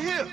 here!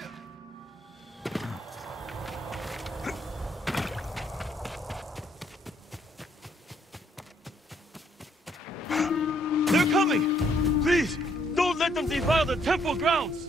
They're coming! Please, don't let them defile the temple grounds!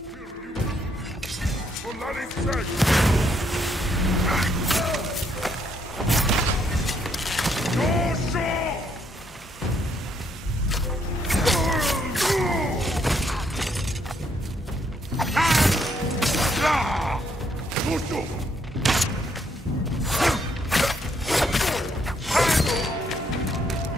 For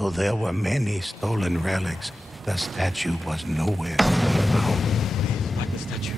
Though there were many stolen relics, the statue was nowhere to be found. Like the statue.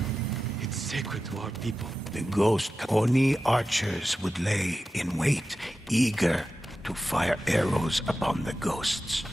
It's sacred to our people. The ghost Oni archers would lay in wait, eager to fire arrows upon the ghosts.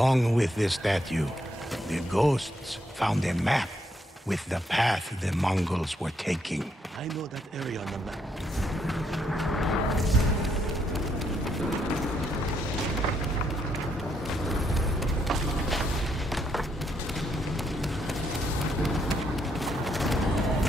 Along with the statue, the ghosts found a map with the path the Mongols were taking. I know that area on the map.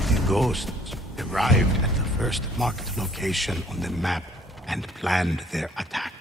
The ghosts arrived at the first marked location on the map and planned their attack.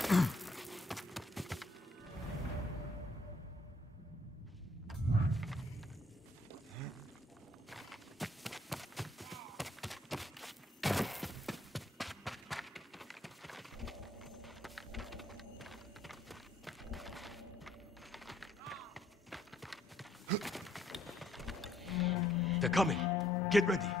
They're coming. Get ready.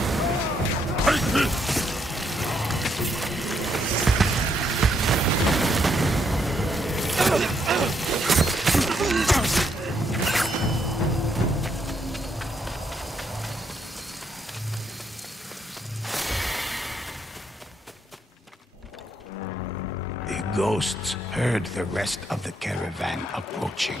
The rest of the caravan approaching.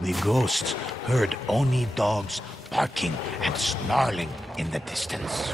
The ghosts heard Oni dogs barking and snarling in the distance.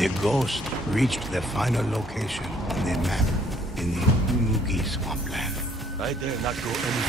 The ghost reached the final location on the map in the Umugi swampland. I dare not go any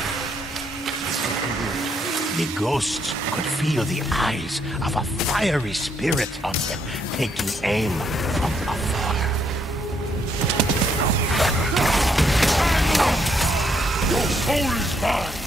The ghosts could feel the eyes of a fiery spirit on them, taking aim from afar. Your soul is mine!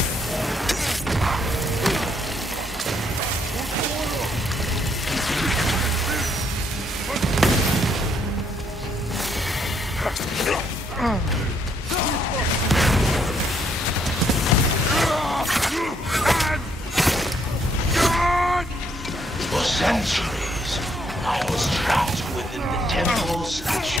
Centuries, I was trapped within the temple statue.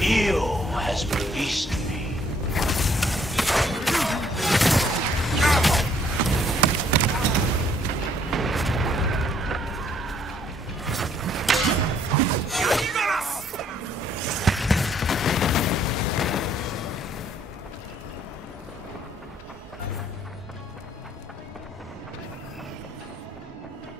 Iyo has released me.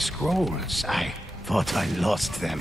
Scrolls, I thought I lost them.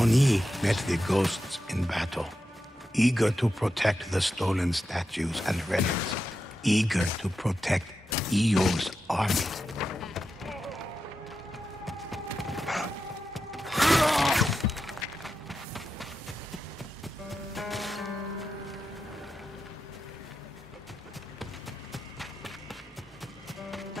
Oni met the ghosts in battle, eager to protect the stolen statues and relics, eager to protect Iyo's army.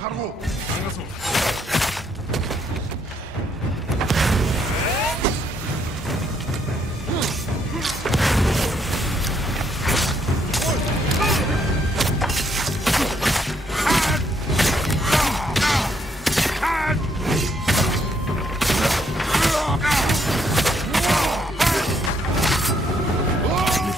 Harbo.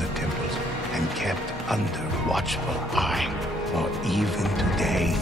The temples and kept under watchful eye. For even today,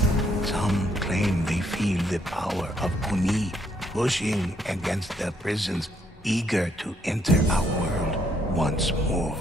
some claim they feel the power of Oni pushing against their prisons, eager to enter our world once more.